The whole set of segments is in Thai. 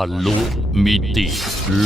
ะลุมิติ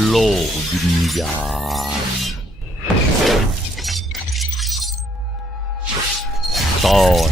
โลกวิญญาณ ตอน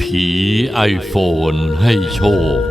ผีไอโฟนให้โชค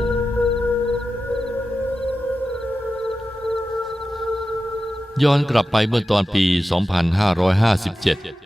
ย้อนกลับไปเมื่อตอนปี 2557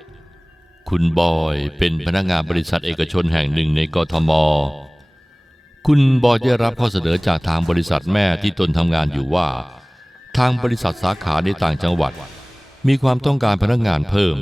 คุณบอยเป็นพนักงานบริษัทเอกชนแห่งหนึ่งในกทม คุณบอยได้รับข้อเสนอจากทางบริษัทแม่ที่ตนทำงานอยู่ว่า ทางบริษัทสาขาในต่างจังหวัด มีความต้องการพนักงานเพิ่ม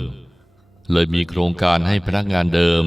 เลยมีโครงการให้พนักงานเดิม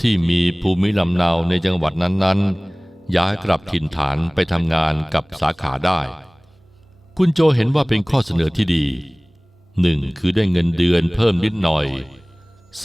ที่มีภูมิลำเนาในจังหวัดนั้นๆ ย้ายกลับถิ่นฐานไปทำงานกับสาขาได้ คุณโจเห็นว่าเป็นข้อเสนอที่ดีหนึ่งคือได้เงินเดือนเพิ่มนิดหน่อย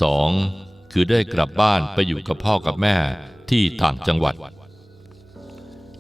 สองคือได้กลับบ้านไปอยู่กับพ่อกับแม่ที่ต่างจังหวัด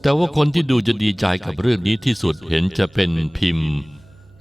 แต่ว่าคนที่ดูจะดีใจกับเรื่องนี้ที่สุดเห็นจะเป็นพิมพ์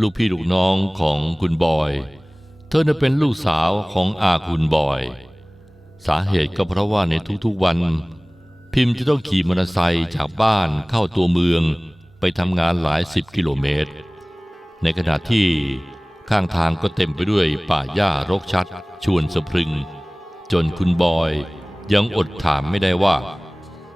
ลูกพี่ลูกน้องของคุณบอย เธอน่ะเป็นลูกสาวของอาคุณบอย สาเหตุก็เพราะว่าในทุกๆวัน พิมพ์จะต้องขี่มอเตอร์ไซค์จากบ้านเข้าตัวเมือง ไปทำงานหลายสิบกิโลเมตร ในขณะที่ ข้างทางก็เต็มไปด้วยป่าหญ้ารกชัด ชวนสะพรึง จนคุณบอยยังอดถามไม่ได้ว่า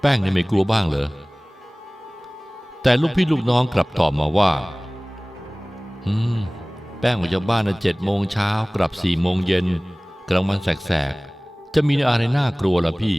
แป้งนี่ไม่กลัวบ้างเหรอ แต่ลูกพี่ลูกน้องกลับตอบมาว่า อืม แป้งออกจากบ้านนะเจ็ดโมงเช้ากลับสี่โมงเย็นกลางวันแสกๆ จะมีอะไรน่ากลัวล่ะพี่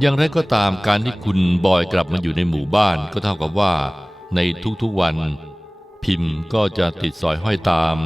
อย่างไรก็ตามการที่คุณบอยกลับมาอยู่ในหมู่บ้านก็เท่ากับว่า ในทุกๆวัน พิมพ์ก็จะติดสอยห้อยตาม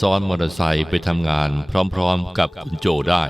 ซ้อนมอเตอร์ไซค์ไปทำงานพร้อมๆกับคุณโจได้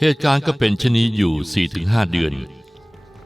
เหตุการณ์ก็เป็นชนี้อยู่ 4-5 เดือน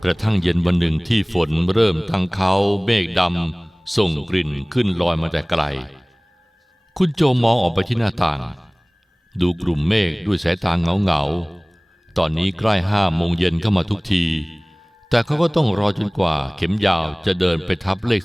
กระทั่งเย็นวันหนึ่งที่ฝนเริ่มตั้งเขาเมฆดำส่งกลิ่นขึ้นลอยมาแต่ไกล คุณโจมองออกไปที่หน้าต่าง ดูกลุ่มเมฆด้วยสายตาเงาเงาๆตอนนี้ใกล้ห้าโมงเย็นเข้ามาทุกที แต่เขาก็ต้องรอจนกว่าเข็มยาวจะเดินไปทับเลข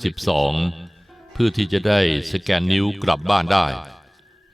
12 เพื่อที่จะได้สแกนนิ้วกลับบ้านได้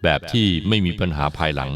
แบบที่ไม่มีปัญหาภายหลัง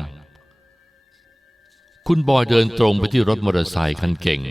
คุณบอยเดินตรงไปที่รถมอเตอร์ไซค์คันเก่ง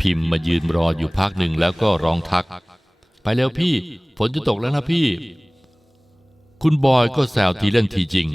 พิมพ์มายืนรออยู่พักหนึ่งแล้วก็ร้องทัก ไปแล้วพี่ฝนจะตกแล้วนะพี่ คุณบอยก็แซวทีเล่นทีจริง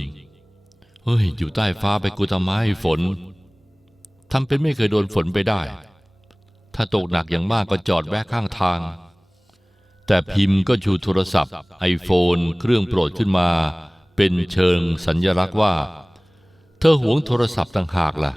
เฮ้ยอยู่ใต้ฟ้าไปกูทำไมฝนทำเป็นไม่เคยโดนฝนไปได้ ถ้าตกหนักอย่างมากก็จอดแวะข้างทาง แต่พิมพ์ก็ชูโทรศัพท์ ไอโฟน เครื่องโปรดขึ้นมา เป็นเชิงสัญญลักษณ์ว่า เธอหวงโทรศัพท์ต่างหากล่ะ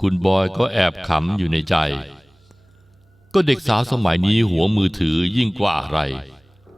คุณบอยก็แอบขำอยู่ในใจ ก็เด็กสาวสมัยนี้หัวมือถือยิ่งกว่าอะไร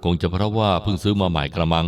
คงจะเพราะว่าเพิ่งซื้อมาใหม่กระมัง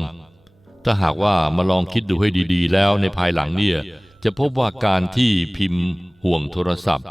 ถ้าหากว่ามาลองคิดดูให้ดีๆ แล้วในภายหลังเนี่ยจะพบว่าการที่พิมพ์ห่วงโทรศัพท์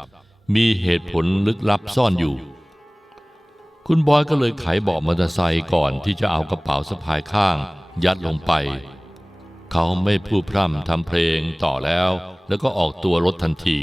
มีเหตุผลลึกลับซ่อนอยู่ คุณบอยก็เลยไขเบาะมอเตอร์ไซค์ก่อนที่จะเอากระเป๋าสะพายข้าง ยัดลงไป เขาไม่พูดพร่ำทำเพลงต่อแล้ว แล้วก็ออกตัวรถทันที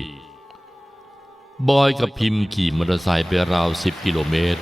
บอยกับพิมพ์ขี่มอเตอร์ไซค์ไปราวสิบกิโลเมตร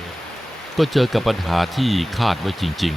ก็เจอกับปัญหาที่คาดไว้จริง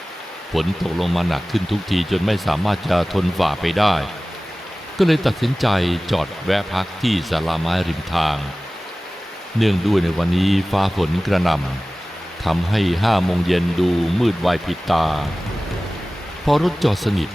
ๆ ฝนตกลงมาหนักขึ้นทุกทีจนไม่สามารถจะทนฝ่าไปได้ ก็เลยตัดสินใจจอดแวะพักที่ศาลาไม้ริมทาง เนื่องด้วยในวันนี้ฟ้าฝนกระหน่ำทำให้ห้าโมงเย็นดูมืดไวผิดตา พอรถจอดสนิท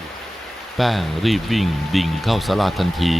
แป้งรีบวิ่งดิ่งเข้าศาลาทันที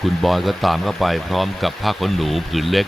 คุณบอยก็ตามเข้าไปพร้อมกับผ้าขนหนูผืนเล็ก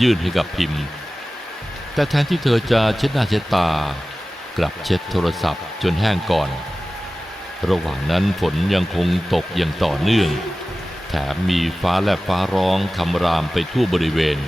ยื่นให้กับพิมพ์ แต่แทนที่เธอจะเช็ดหน้าเช็ดตากลับเช็ดโทรศัพท์จนแห้งก่อน ระหว่างนั้นฝนยังคงตกอย่างต่อเนื่อง แถมมีฟ้าแลบฟ้าร้องคำรามไปทั่วบริเวณ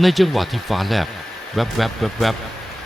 ในจังหวะที่ฟ้าแลบแวบแวบแวบแวบ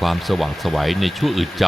ความสว่างสวัยในชั่วอึดใจ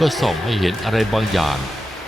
ก็ส่องให้เห็นอะไรบางอย่าง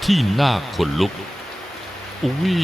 ที่น่าขนลุก อุ้ย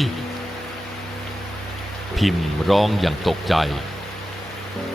พิมพ์ร้องอย่างตกใจ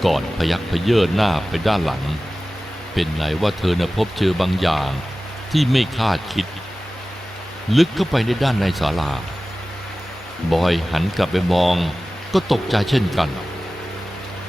ก่อนพยักพเยินหน้าไปด้านหลัง เป็นไงว่าเธอนะพบเจอบางอย่าง ที่ไม่คาดคิด ลึกเข้าไปในด้านในศาลา บอยหันกลับไปมองก็ตกใจเช่นกัน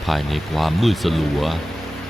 ภายในความมืดสลัว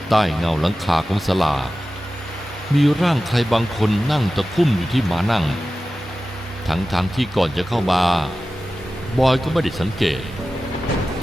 ใต้เงาหลังคาของศาลา มีร่างใครบางคนนั่งตะคุ่มอยู่ที่หมานั่ง ทั้งๆทที่ก่อนจะเข้ามา บอยก็ไม่ได้สังเกต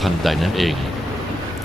ทันใดนั้นเอง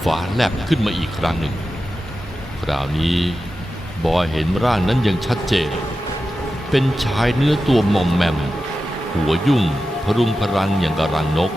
ฝาแลบขึ้นมาอีกครั้งหนึ่ง คราวนี้บอยเห็นร่างนั้นย่างชัดเจน เป็นชายเนื้อตัวหมอมแมมหัวยุ่งพรุงพรังอย่างกระรังนก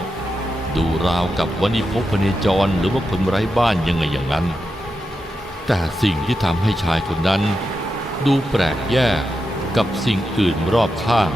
ดูราวกับวณิพกพเนจรหรือว่าคนไร้บ้านยังไงอย่างนั้น แต่สิ่งที่ทำให้ชายคนนั้น ดูแปลกแยกกับสิ่งอื่นรอบข้าง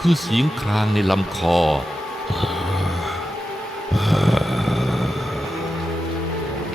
คือเสียงครางในลำคอ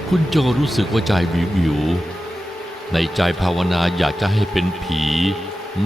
คุณโจรู้สึกว่าใจวิววิวในใจภาวนาอยากจะให้เป็นผี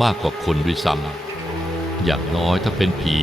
มากกว่าคนด้วยซ้ำอย่างน้อยถ้าเป็นผี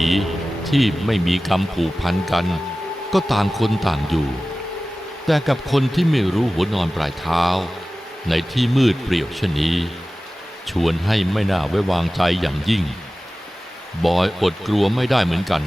ที่ไม่มีกรรมผูกพันกัน ก็ต่างคนต่างอยู่ แต่กับคนที่ไม่รู้หัวนอนปลายเท้า ในที่มืดเปรี่ยวเช่นนี้ ชวนให้ไม่น่าไว้วางใจอย่างยิ่ง บอยอดกลัวไม่ได้เหมือนกัน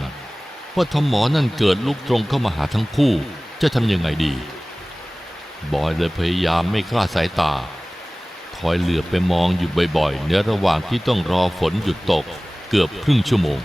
ว่าทำหมอนั่นเกิดลุกตรงเข้ามาหาทั้งคู่จะทำยังไงดี บอยเลยพยายามไม่คลาดสายตา คอยเหลือบไปมองอยู่บ่อยๆ ในระหว่างที่ต้องรอฝนหยุดตกเกือบครึ่งชั่วโมง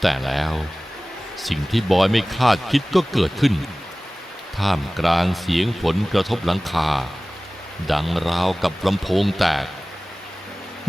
แต่แล้วสิ่งที่บอยไม่คาดคิดก็เกิดขึ้น ท่ามกลางเสียงฝนกระทบหลังคา ดังราวกับลำโพงแตก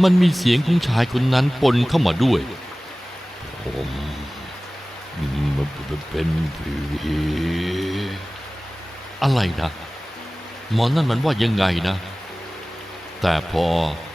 มันมีเสียงของชายคนนั้นปนเข้ามาด้วย ผมเป็นผีอะไรนะหมอนั่นมันว่ายังไงนะ แต่พอ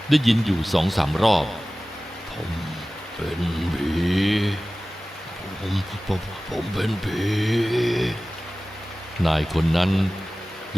ได้ยินอยู่สองสามรอบ ผมเป็นผีผมผมผมเป็นผีนายคนนั้น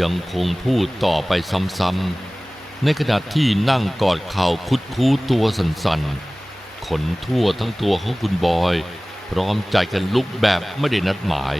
ยังคงพูดต่อไปซ้ำๆในขณะที่นั่งกอดเข่าคุดคู้ตัวสั่นๆ ขนทั่วทั้งตัวของคุณบอย พร้อมใจกันลุกแบบไม่ได้นัดหมาย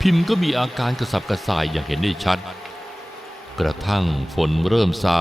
พิมพ์ก็มีอาการกระสับกระส่ายอย่างเห็นได้ชัด กระทั่งฝนเริ่มซา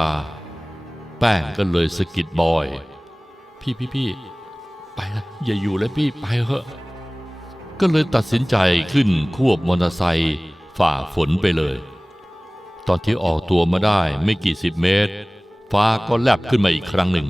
แป้งก็เลยสะกิดบอย พี่พี่พี่ไปนะอย่าอยู่แล้วพี่ไปเถอะ ก็เลยตัดสินใจขึ้นควบมอเตอร์ไซค์ฝ่าฝนไปเลย ตอนที่ออกตัวมาได้ไม่กี่สิบเมตร ฟ้าก็แลบขึ้นมาอีกครั้งหนึ่ง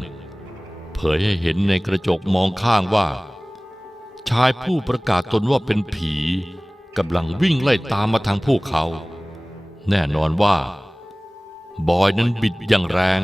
เผยให้เห็นในกระจกมองข้างว่า ชายผู้ประกาศตนว่าเป็นผีกำลังวิ่งไล่ตามมาทางพวกเขา แน่นอนว่า บอยนั้นบิดอย่างแรง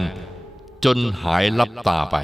จนหายลับตาไป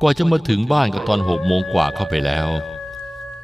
กว่าจะมาถึงบ้านก็ตอนหกโมงกว่าเข้าไปแล้ว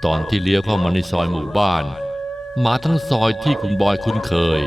ตอนที่เลี้ยวเข้ามาในซอยหมู่บ้านหมาทั้งซอยที่คุณบอยคุ้นเคย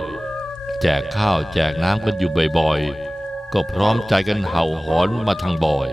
แจกข้าวแจกน้ำกันอยู่บ่อยๆ ก็พร้อมใจกันเห่าหอนมาทางบอย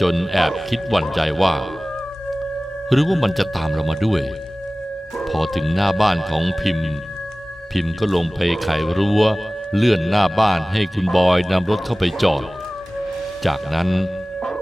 จนแอบคิดหวั่นใจว่า หรือว่ามันจะตามเรามาด้วย พอถึงหน้าบ้านของพิมพ์ พิมพ์ก็ลงไปไขรั้ว เลื่อนหน้าบ้านให้คุณบอยนำรถเข้าไปจอด จากนั้น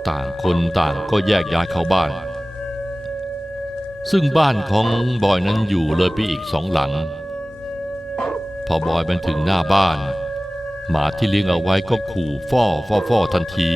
ต่างคนต่างก็แยกย้ายเข้าบ้าน ซึ่งบ้านของบอยนั้นอยู่เลยไปอีกสองหลัง พอบอยมาถึงหน้าบ้าน หมาที่เลี้ยงเอาไว้ก็ขู่ฟ่อฟ่อฟ่อทันที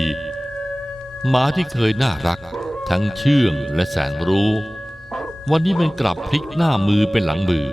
หมาที่เคยน่ารัก ทั้งเชื่องและแสนรู้ วันนี้มันกลับพลิกหน้ามือเป็นหลังมือ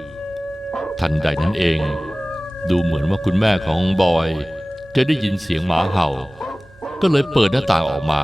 ทันใดนั้นเอง ดูเหมือนว่าคุณแม่ของบอย จะได้ยินเสียงหมาเห่า ก็เลยเปิดหน้าต่างออกมา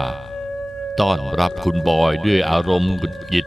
ต้อนรับคุณบอยด้วยอารมณ์หงุดหงิด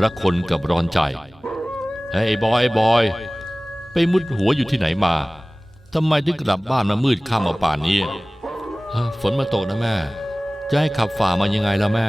ระคนกับร้อนใจเฮ้ยไอ้บอยไอ้บอย ไปมุดหัวอยู่ที่ไหนมาทำไมถึงกลับบ้านมามืดค่ำมาป่านนี้ฝนมาตกนะแม่ จะให้ขับฝ่ามายังไงล่ะแม่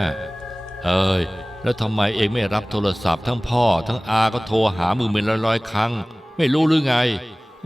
เอ้ยแล้วทำไมเองไม่รับโทรศัพท์ทั้งพ่อ ทั้งอาก็โทรหามือเป็นร้อยๆครั้ง ไม่รู้หรือไง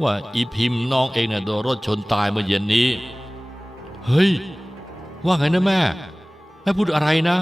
ว่าอีพิมพ์น้องเองเนี่ยโดนรถชนตายเมื่อเย็นนี้ เฮ้ย ว่าไงนะแม่ แม่พูดอะไรนะ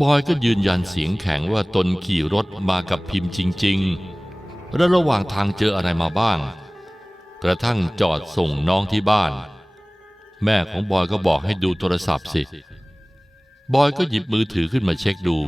บอยก็ยืนยันเสียงแข็งว่าตนขี่รถมากับพิมพ์จริง ๆ และระหว่างทางเจออะไรมาบ้าง กระทั่งจอดส่งน้องที่บ้าน แม่ของบอยก็บอกให้ดูโทรศัพท์สิ บอยก็หยิบมือถือขึ้นมาเช็คดู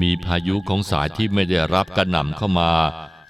มีพายุของสายที่ไม่ได้รับกระหน่ำเข้ามา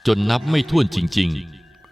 จนนับไม่ถ้วนจริง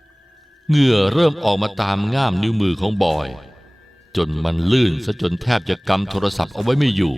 ๆ เหงื่อเริ่มออกมาตามง่ามนิ้วมือของบอย จนมันลื่นซะจนแทบจะกำโทรศัพท์เอาไว้ไม่อยู่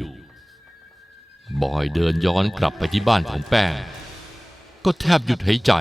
บอยเดินย้อนกลับไปที่บ้านของแป้ง ก็แทบหยุดหายใจ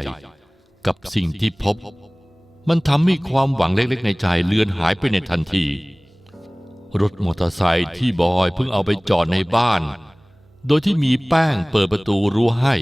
กับสิ่งที่พบ มันทำให้ความหวังเล็กๆ ในใจเลือนหายไปในทันที รถมอเตอร์ไซค์ที่บอยเพิ่งเอาไปจอดในบ้าน โดยที่มีแป้งเปิดประตูรั้วให้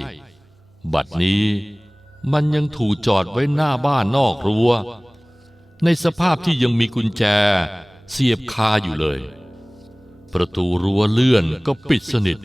บัดนี้ มันยังถูกจอดไว้หน้าบ้านนอกรั้ว ในสภาพที่ยังมีกุญแจเสียบคาอยู่เลย ประตูรั้วเลื่อนก็ปิดสนิท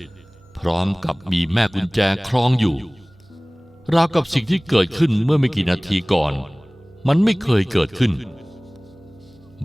พร้อมกับมีแม่กุญแจคล้องอยู่ ราวกับสิ่งที่เกิดขึ้นเมื่อไม่กี่นาทีก่อน มันไม่เคยเกิดขึ้น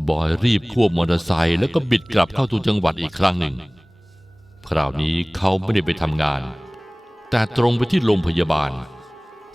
บอยรีบควบมอเตอร์ไซค์แล้วก็บิดกลับเข้าตัวจังหวัดอีกครั้งหนึ่ง คราวนี้เขาไม่ได้ไปทำงาน แต่ตรงไปที่โรงพยาบาล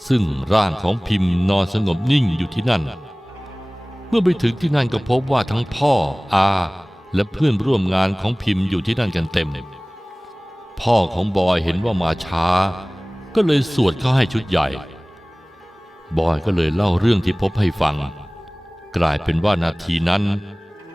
ซึ่งร่างของพิมพ์นอนสงบนิ่งอยู่ที่นั่น เมื่อไปถึงที่นั่นก็พบว่าทั้งพ่ออา และเพื่อนร่วมงานของพิมพ์อยู่ที่นั่นกันเต็ม พ่อของบอยเห็นว่ามาช้า ก็เลยสวดเข้าให้ชุดใหญ่ บอยก็เลยเล่าเรื่องที่พบให้ฟัง กลายเป็นว่านาทีนั้น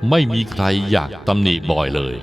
ไม่มีใครอยากตำหนิบอยเลย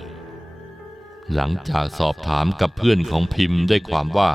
หลังจากสอบถามกับเพื่อนของพิมพ์ได้ความว่า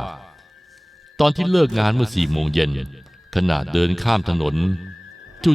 ตอนที่เลิกงานเมื่อสี่โมงเย็นขณะเดินข้ามถนน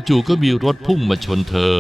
จู่ๆก็มีรถพุ่งมาชนเธอ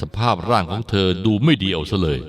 สภาพร่างของเธอดูไม่ดีเอาซะเลย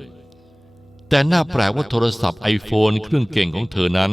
แต่น่าแปลกว่าโทรศัพท์ไอโฟนเครื่องเก่งของเธอนั้น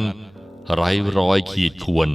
ไร้รอยขีดข่วน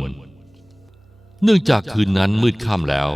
เนื่องจากคืนนั้นมืดค่ำแล้ว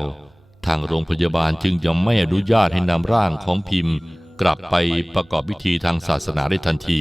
ทางโรงพยาบาลจึงยังไม่อนุญาตให้นำร่างของพิมพ์ กลับไปประกอบพิธีทางศาสนาได้ทันที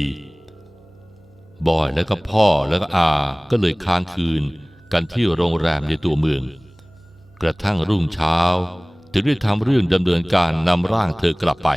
บอยและก็พ่อและก็อาก็เลยค้างคืนกันที่โรงแรมในตัวเมือง กระทั่งรุ่งเช้า ถึงได้ทำเรื่องดำเนินการนำร่างเธอกลับไป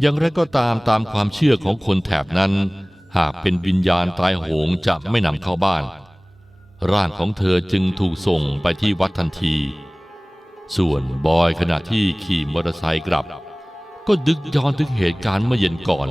อย่างไรก็ตามตามความเชื่อของคนแถบนั้น หากเป็นวิญญาณตายโหงจะไม่นำเข้าบ้าน ร่างของเธอจึงถูกส่งไปที่วัดทันที ส่วนบอยขณะที่ขี่มอเตอร์ไซค์กลับ ก็ดึกย้อนถึงเหตุการณ์เมื่อเย็นก่อน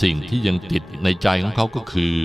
สิ่งที่ยังติดในใจของเขาก็คือ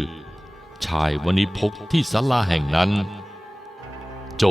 ชายวันนี้พกที่ศาลาแห่งนั้น โจ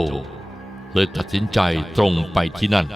เลยตัดสินใจตรงไปที่นั่น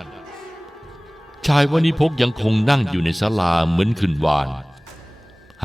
ชายวันนี้พกยังคงนั่งอยู่ในศาลาเหมือนคืนวาน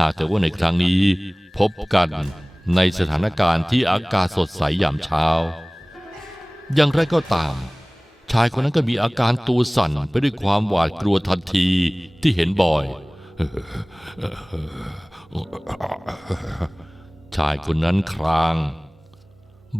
หากแต่ว่าในครั้งนี้พบกันในสถานการณ์ที่อากาศสดใสยามเช้า อย่างไรก็ตาม ชายคนนั้นก็มีอาการตัวสั่นไปด้วยความหวาดกลัวทันทีที่เห็นบอย ชายคนนั้นคราง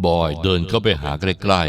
บอยเดินเข้าไปหาใกล้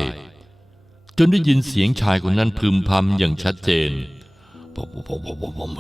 ๆ จนได้ยินเสียงชายคนนั้นพึมพำอย่างชัดเจน ผมผมผมผม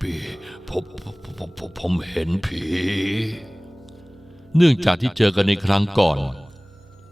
ผีผมผมผมเห็นผี เนื่องจากที่เจอกันในครั้งก่อน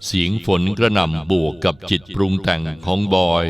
เสียงฝนกระหน่ำบวกกับจิตปรุงแต่งของบอย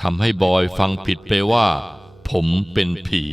ทำให้บอยฟังผิดไปว่า ผมเป็นผี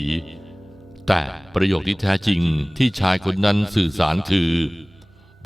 แต่ประโยคที่แท้จริงที่ชายคนนั้นสื่อสารคือ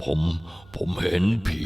ผมผมเห็นผี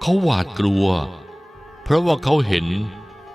เขาหวาดกลัว เพราะว่าเขาเห็น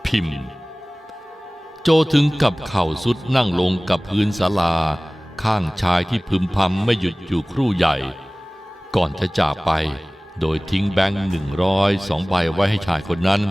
พิมพ์ โจถึงกับเข่าสุดนั่งลงกับพื้นศาลา ข้างชายที่พึมพำไม่หยุดอยู่ครู่ใหญ่ ก่อนจะจากไป โดยทิ้งแบงค์หนึ่งร้อยสองใบไว้ให้ชายคนนั้น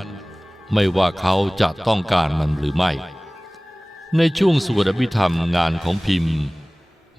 ไม่ว่าเขาจะต้องการมันหรือไม่ ในช่วงสวดอภิธรรมงานของพิมพ์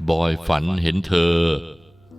บอยฝันเห็นเธอ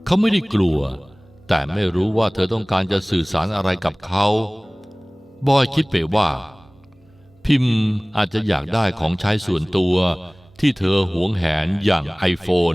เขาไม่ได้กลัว แต่ไม่รู้ว่าเธอต้องการจะสื่อสารอะไรกับเขา บอยคิดไปว่า พิมพ์อาจจะอยากได้ของใช้ส่วนตัวที่เธอหวงแหนอย่างไอโฟน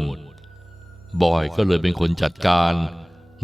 บอยก็เลยเป็นคนจัดการ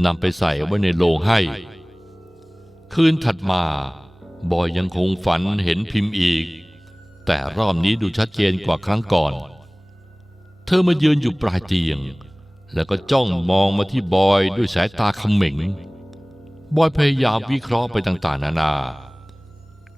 นำไปใส่ไว้ในโลงให้ คืนถัดมา บอยยังคงฝันเห็นพิมพ์อีก แต่รอบนี้ดูชัดเจนกว่าครั้งก่อน เธอมายืนอยู่ปลายเตียง แล้วก็จ้องมองมาที่บอยด้วยสายตาเขม็ง บอยพยายามวิเคราะห์ไปต่างๆ นานา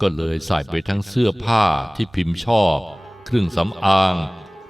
ก็เลยใส่ไปทั้งเสื้อผ้าที่พิมพ์ชอบ เครื่องสำอาง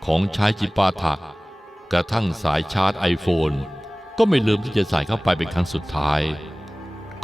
ของใช้จิปาถะกระทั่งสายชาร์จไอโฟนก็ไม่ลืมที่จะใส่เข้าไปเป็นครั้งสุดท้าย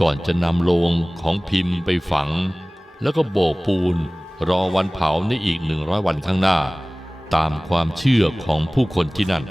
ก่อนจะนำโลงของพิมพ์ไปฝัง แล้วก็โบกปูน รอวันเผาในอีกหนึ่งร้อยวันข้างหน้า ตามความเชื่อของผู้คนที่นั่น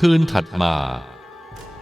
คืนถัดมา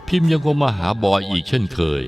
พิมพ์ยังคงมาหาบอยอีกเช่นเคย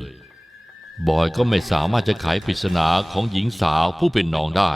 บอยก็ไม่สามารถจะไขปริศนาของหญิงสาวผู้เป็นน้องได้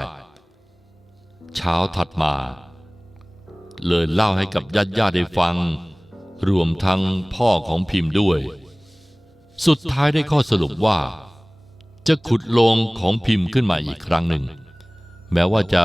เช้าถัดมา เลยเล่าให้กับญาติญาติได้ฟัง รวมทั้งพ่อของพิมพ์ด้วย สุดท้ายได้ข้อสรุปว่า จะขุดโลงของพิมพ์ขึ้นมาอีกครั้งหนึ่ง แม้ว่าจะ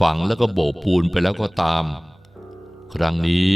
ฝังแล้วก็โบกปูนไปแล้วก็ตาม ครั้งนี้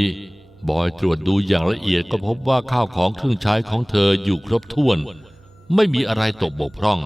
บอยตรวจดูอย่างละเอียดก็พบว่าข้าวของเครื่องใช้ของเธออยู่ครบถ้วน ไม่มีอะไรตกบกพร่อง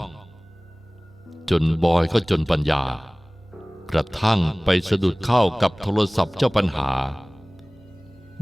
จนบอยก็จนปัญญา กระทั่งไปสะดุดเข้ากับโทรศัพท์เจ้าปัญหา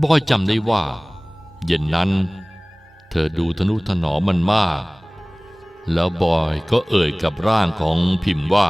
บอยจำได้ว่า เย็นนั้น เธอดูทนุถนอมมันมาก แล้วบอยก็เอ่ยกับร่างของพิมพ์ว่า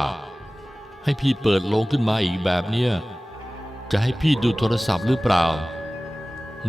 ให้พี่เปิดโลงขึ้นมาอีกแบบเนี้ยจะให้พี่ดูโทรศัพท์หรือเปล่า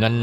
งั้น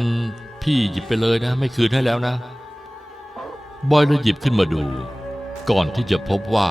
พี่หยิบไปเลยนะ ไม่คืนให้แล้วนะ บอยเลยหยิบขึ้นมาดู ก่อนที่จะพบว่า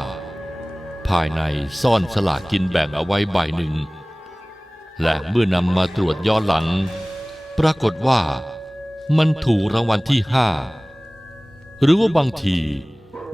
ภายในซ่อนสลากกินแบ่งเอาไว้ใบหนึ่ง และเมื่อนำมาตรวจย้อนหลัง ปรากฏว่ามันถูกรางวัลที่ห้าหรือว่าบางที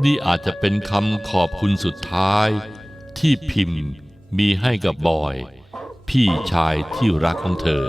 นี่อาจจะเป็นคำขอบคุณสุดท้ายที่พิมพ์ มีให้กับบอย พี่ชายที่รักของเธอ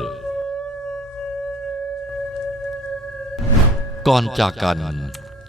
ก่อนจากกัน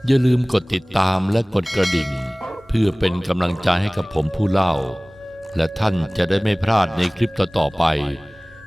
อย่าลืมกดติดตามและกดกระดิ่ง เพื่อเป็นกำลังใจให้กับผมผู้เล่า และท่านจะได้ไม่พลาดในคลิปต่อๆไป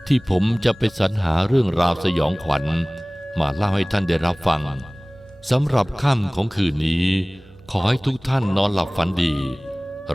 ที่ผมจะไปสรรหาเรื่องราวสยองขวัญ มาเล่าให้ท่านได้รับฟังสำหรับค่ำของคืนนี้ ขอให้ทุกท่านนอนหลับฝันดี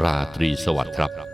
ราตรีสวัสดิ์ครับ